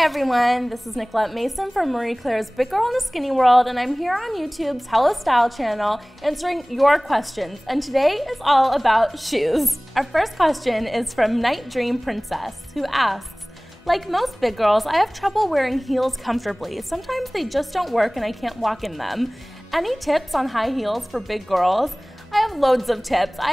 Hi everyone, this is Nicolette Mason from Marie Claire's Big Girl in the Skinny World and I'm here on YouTube's Hello Style channel answering your questions and today is all about shoes. Our first question is from Night Dream Princess who asks, like most big girls, I have trouble wearing heels comfortably. Sometimes they just don't work and I can't walk in them. Any tips on high heels for big girls? I have loads of tips. I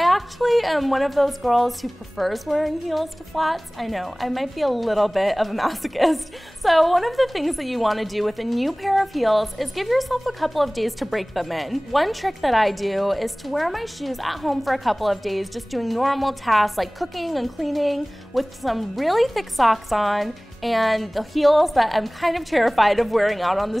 actually am one of those girls who prefers wearing heels to flats. I know, I might be a little bit of a masochist. So one of the things that you wanna do with a new pair of heels is give yourself a couple of days to break them in. One trick that I do is to wear my shoes at home for a couple of days, just doing normal tasks like cooking and cleaning with some really thick socks on and the heels that I'm kind of terrified of wearing out on the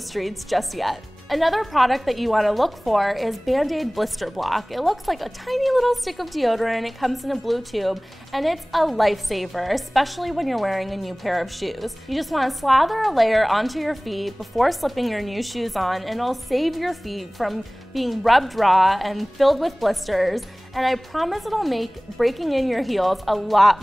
streets just yet. Another product that you want to look for is Band-Aid Blister Block. It looks like a tiny little stick of deodorant. It comes in a blue tube and it's a lifesaver, especially when you're wearing a new pair of shoes. You just want to slather a layer onto your feet before slipping your new shoes on and it'll save your feet from being rubbed raw and filled with blisters, and I promise it'll make breaking in your heels a lot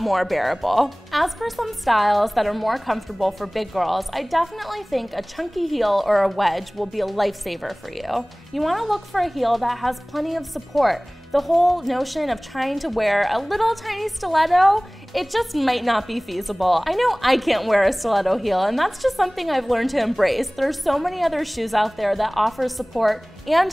more bearable. As for some styles that are more comfortable for big girls, I definitely think a chunky heel or a wedge will be a lifesaver for you. You wanna look for a heel that has plenty of support. The whole notion of trying to wear a little tiny stiletto it just might not be feasible. I know I can't wear a stiletto heel and that's just something I've learned to embrace. There's so many other shoes out there that offer support and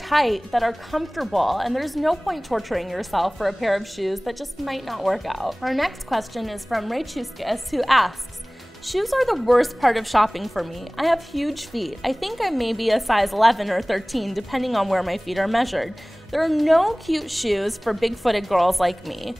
height that are comfortable and there's no point torturing yourself for a pair of shoes that just might not work out. Our next question is from Ray Chuskis who asks, Shoes are the worst part of shopping for me. I have huge feet. I think I may be a size 11 or 13 depending on where my feet are measured. There are no cute shoes for big-footed girls like me.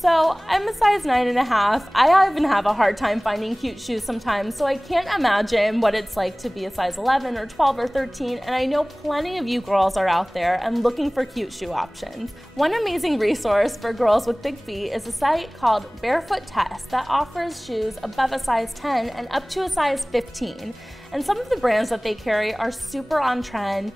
So I'm a size nine and a half. I even have a hard time finding cute shoes sometimes, so I can't imagine what it's like to be a size 11 or 12 or 13, and I know plenty of you girls are out there and looking for cute shoe options. One amazing resource for girls with big feet is a site called Barefoot Tess that offers shoes above a size 10 and up to a size 15. And some of the brands that they carry are super on trend,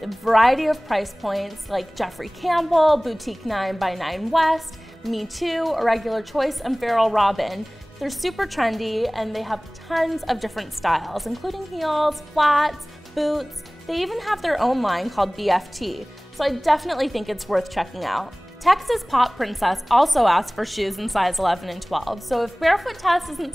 a variety of price points like Jeffrey Campbell, Boutique 9 by 9 West, me Too, Irregular Choice, and Farrell Robin. They're super trendy and they have tons of different styles, including heels, flats, boots. They even have their own line called BFT, so I definitely think it's worth checking out. Texas Pop Princess also asked for shoes in size 11 and 12, so if Barefoot Tess isn't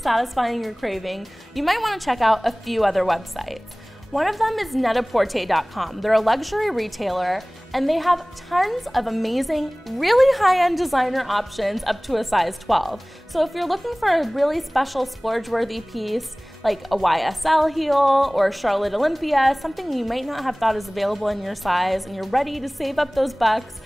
satisfying your craving, you might want to check out a few other websites. One of them is Net-a-Porter.com. They're a luxury retailer and they have tons of amazing, really high-end designer options up to a size 12. So if you're looking for a really special splurge-worthy piece, like a YSL heel or Charlotte Olympia, something you might not have thought is available in your size, and you're ready to save up those bucks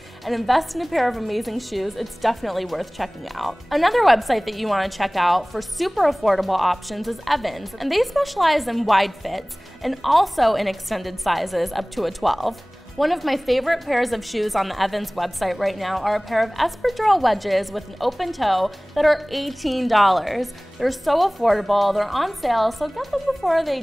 and invest in a pair of amazing shoes, it's definitely worth checking out. Another website that you wanna check out for super affordable options is Evans, and they specialize in wide fits and also in extended sizes up to a 12. One of my favorite pairs of shoes on the Evans website right now are a pair of espadrille wedges with an open toe that are $18. They're so affordable, they're on sale, so get them before they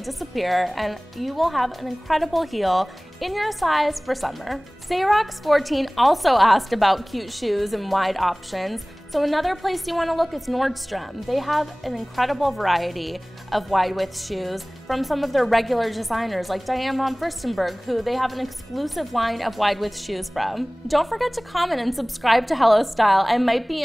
disappear and you will have an incredible heel in your size for summer. Sayrox14 also asked about cute shoes and wide options. So another place you want to look is Nordstrom. They have an incredible variety of wide width shoes from some of their regular designers like Diane von Furstenberg, who they have an exclusive line of wide width shoes from. Don't forget to comment and subscribe to Hello Style. I might be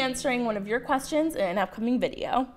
answering one of your questions in an upcoming video.